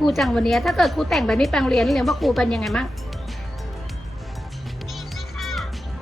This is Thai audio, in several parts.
ครูจังวันนี้ ถ้าเกิดครูแต่งแบบนี้ไปโรงเรียนเรียนว่าครูเป็นยังไงบ้าง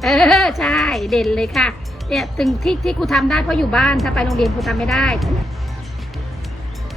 เออใช่เด่นเลยค่ะเนี่ยถึงที่ที่ครูทำได้เพราะอยู่บ้านถ้าไปโรงเรียนครูทำไม่ได้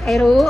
ใครรู้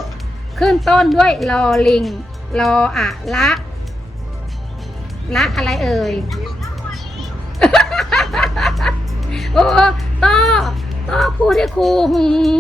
ขึ้นต้นด้วยลอลิงรออะละละอะไรเอ่ยโอ้ต้อต้อพูดให้ครูหืม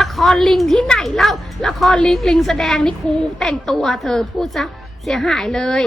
ละครลิงที่ไหนเล่าละครลิงลิงแสดงนี่ครูแต่งตัวเธอพูดซะเสียหายเลย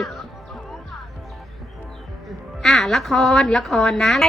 อะละครละครนะไร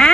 ฮะ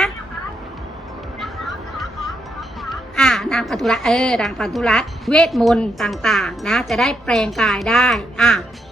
อ่านางพันธุรัตเออนางพันธุรัตเวทมนต์ต่างๆ นะ จะได้แปลงกายได้ อะ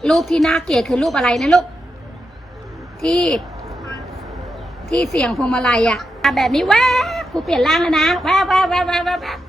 รูปที่น่าเกลียดคือรูปอะไรนะลูกที่ที่เสียงพวงมาลัยอะอะ แบบนี้แวบครูเปลี่ยนร่างแล้วนะแวบแวบแวบแวบแวบแวบ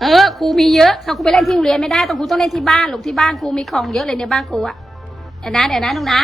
เออครูมีเยอะถ้าครูไปเล่นที่โรงเรียนไม่ได้ต้องครูต้องเล่นที่บ้านลูกที่บ้านครูมีของเยอะเลยในบ้านครูอะเดี๋ยวนะเดี๋ยวนะลูกนะ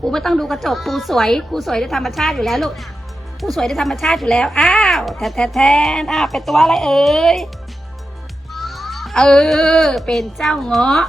ครูไม่ต้องดูกระจกครูสวยครูสวยด้วยธรรมชาติอยู่แล้วลูกครูสวยด้วยธรรมชาติอยู่แล้วอ้าวแทนแทนแทนอ้าวเป็นตัวอะไรเอ่ยเออ เป็นเจ้าเงาะ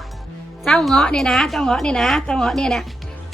เจ้าเงาะเนี่ยนะ เจ้าเงาะเนี่ยนะ เจ้าเงาะเนี่ยเนี่ย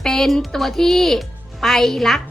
เป็นตัวที่ไปรัก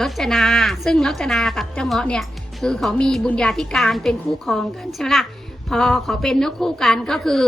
รจนา ซึ่งรจนากับเจ้าเงาะเนี่ยคือเขามีบุญญาธิการเป็นคู่ครองกันใช่ไหมล่ะพอเขาเป็นเนื้อคู่กันก็คือ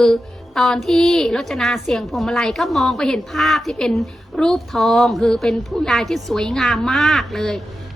ตอนที่รจนาเสียงพวงมาลัยก็มองไปเห็นภาพที่เป็นรูปทอง คือเป็นผู้ชายที่สวยงามมากเลย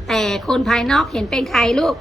แต่คนภายนอกเห็นเป็นใครลูก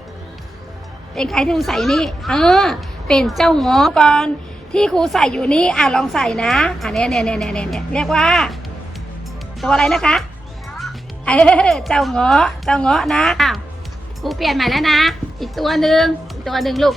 เป็นใครที่ครูใส่นี่ เออ เป็นเจ้าเงาะก่อนที่ครูใส่อยู่นี่อะลองใส่นะ อันนี้เนี่ยเนี่ยเนี่ยเนี่ยเรียกว่า ตัวอะไรนะคะ เออเจ้าเงาะเจ้าเงาะนะอ้าวครูเปลี่ยนใหม่แล้วนะ อีกตัวหนึ่งอีกตัวหนึ่งลูก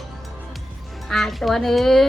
อ่าตัวหนึ่ง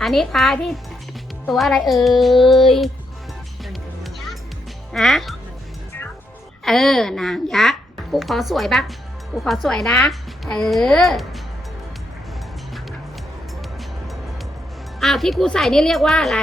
อันนี้ทายที่ตัวอะไรเอ่ยฮะเออนางยักษ์ครูขอสวยบ้างครูขอสวยนะ เอออ้าวที่ครูใส่นี่เรียกว่าอะไร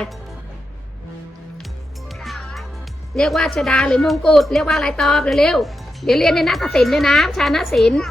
เรียกว่าชดาหรือมงกุฎเรียกว่าอะไรตอบเร็วๆเดี๋ยวเรียนในนาฏศิลป์ด้วยนะชาณศิลป์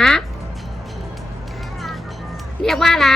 นะเรียกว่าอะไร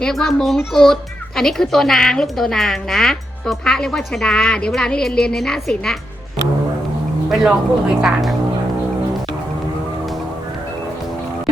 เรียกว่ามงกุฎอันนี้คือตัวนางลูกตัวนางนะ ตัวพระเรียกว่าชดา เดี๋ยวเวลาเรียนเรียนในนาฏศิลป์นะเป็นรองผู้อำนวยการอะ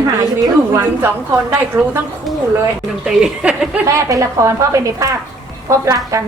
หาอยู่มีคลูรึ่กงผู้วัหนญิงสองคนได้ครูทั้งคู่เลยดนตรีแม่เป็นละครเพราะเป็นในภาพพบรักกัน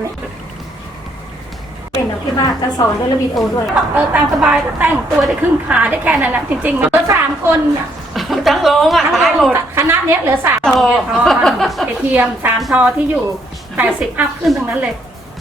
เนี่ยเป็นแบบที่ว่าจะสอนด้วยแล้ววิดีโอด้วยเออตามสบายก็แต่งตัวได้ครึ่งขาได้แค่นั้นแหละจริงๆมันเหลือสามคนเนี่ยทั้งโรงอะทั้งตายหมด คณะเนี้ยเหลือสามทอทอกระเทียมสามทอที่อยู่แปดสิบอัพขึ้นตรงนั้นเลย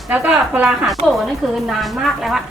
แล้วก็พลาหาโกนั่นคือนานมากแล้วอะ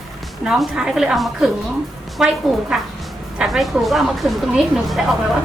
น้องชายก็เลยเอามาขึงไหว้ครูค่ะจัดไหว้ครูก็เอามาขึงตรงนี้หนูก็ได้ออกไปว่า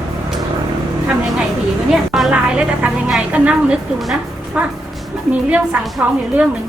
ทำยังไงดีวะเนี่ยออนไลน์แล้วจะทำยังไงก็นั่งนึกดูนะว่ามันมีเรื่องสั่งท้องอยู่เรื่องหนึ่ง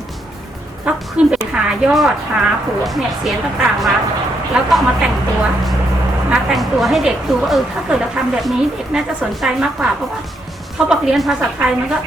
ก็ขึ้นไปหายอดหาผัวเนี่ยเสียงต่างๆมา แล้วก็มาแต่งตัว มาแต่งตัวให้เด็กดูว่าเออถ้าเกิดเราทำแบบนี้เด็กน่าจะสนใจมากกว่าเพราะว่าเขาบอกเรียนภาษาไทยมันก็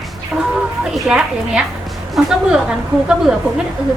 อีกแล้วอย่างเงี้ย มันก็เบื่อกันครูก็เบื่อผมก็เออ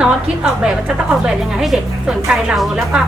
นอนคิดออกแบบว่าจะต้องออกแบบยังไงให้เด็กสนใจเราแล้วก็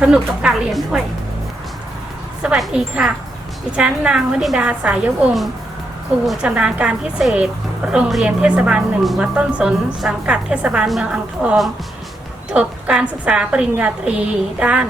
สนุกกับการเรียนด้วย สวัสดีค่ะ ดิฉันนางวนิดาสายยวงศ์ครูชำนาญการพิเศษ โรงเรียนเทศบาลหนึ่งวัดต้นสน สังกัดเทศบาลเมืองอ่างทอง จบการศึกษาปริญญาตรีด้าน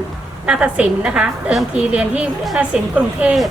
นาฏศิลป์นะคะ เดิมทีเรียนที่นาฏศิลป์กรุงเทพ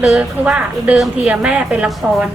เลยคือว่าเดิมทีแม่เป็นละคร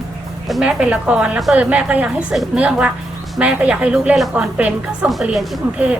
เป็นแม่เป็นละครแล้วก็แม่ก็อยากให้สืบเนื่องว่า แม่ก็อยากให้ลูกเล่นละครเป็นก็ส่งไปเรียนที่กรุงเทพ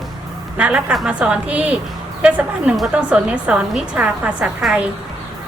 นะแล้วกลับมาสอนที่เทศบาลหนึ่งวัดต้นสนเนี่ยสอนวิชาภาษาไทย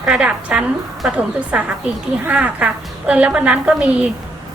ระดับชั้นประถมศึกษาปีที่ 5 ค่ะเออแล้ววันนั้นก็มี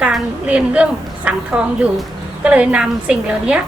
การเรียนเรื่องสังทองอยู่ ก็เลยนำสิ่งเหล่านี้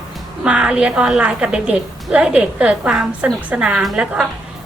มาเรียนออนไลน์กับเด็กๆเพื่อให้เด็กเกิดความสนุกสนาน แล้วก็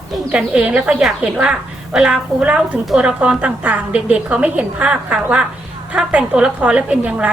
เล่นกันเองแล้วก็อยากเห็นว่า เวลาครูเล่าถึงตัวละครต่างๆ เด็กๆ เขาไม่เห็นภาพค่ะว่า ถ้าแต่งตัวละครแล้วเป็นอย่างไร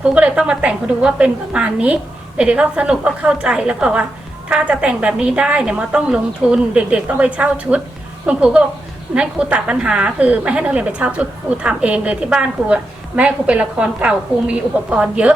ครูก็เลยต้องมาแต่งเขาดูว่าเป็นประมาณนี้ เด็กๆก็สนุกก็เข้าใจแล้วก็ว่า ถ้าจะแต่งแบบนี้ได้เนี่ยมันต้องลงทุนเด็กๆ ต้องไปเช่าชุดคุณครูก็ให้ครูตัดปัญหาคือไม่ให้นักเรียนไปเช่าชุดครูทำเองเลยที่บ้านครูอะ แม่ครูเป็นละครเก่าครูมีอุปกรณ์เยอะ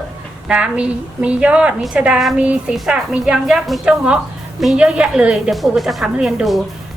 นะมีมียอดมีชดา มีศีรษะ มียางยักษ์มีเจ้าเงาะ มีเยอะแยะเลย เดี๋ยวครูก็จะทำให้เรียนดู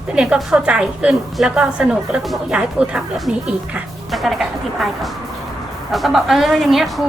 นักเรียนก็เข้าใจขึ้น แล้วก็สนุกแล้วก็บอกอยากให้ครูทำแบบนี้อีกค่ะแล้วก็ในการอธิบายเขาเราก็บอกเอออย่างเงี้ยครู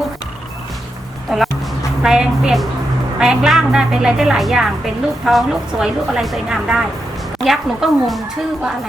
แต่เราแปลงเปลี่ยนแปลงร่างได้เป็นอะไรได้หลายอย่าง เป็นรูปท้องรูปสวยรูปอะไรสวยงามได้ ยักษ์หนูก็งงชื่อว่าอะไร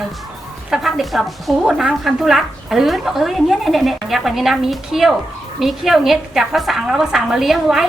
สักพักเด็กตอบครูนางพันธุรัตน์เออบอกเอออย่างเงี้ยเนี่ยเนี่ยเนี่ยยักษ์แบบนี้นะมีเขี้ยว มีเขี้ยวเงี้ยจากพระสังแล้วพระสังมาเลี้ยงไว้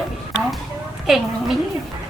เก่งมี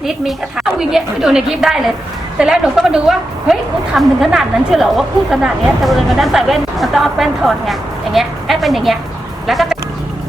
ฤทธิ์มีกระถาอย่างเงี้ยไปดูในคลิปได้เลย แต่แล้วหนูก็มาดูว่าเฮ้ยกูทำถึงขนาดนั้นเชียวเหรอว่าพูดขนาดเนี้ยแต่เวลามันนั้นใส่แว่นมันต้องเอาแว่นถอดไงอย่างเงี้ยให้เป็นอย่างเงี้ยแล้วก็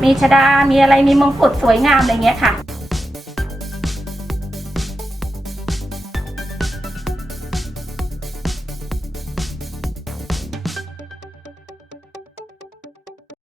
มีชดา มีอะไรมีมงกุฎสวยงามอะไรเงี้ยค่ะ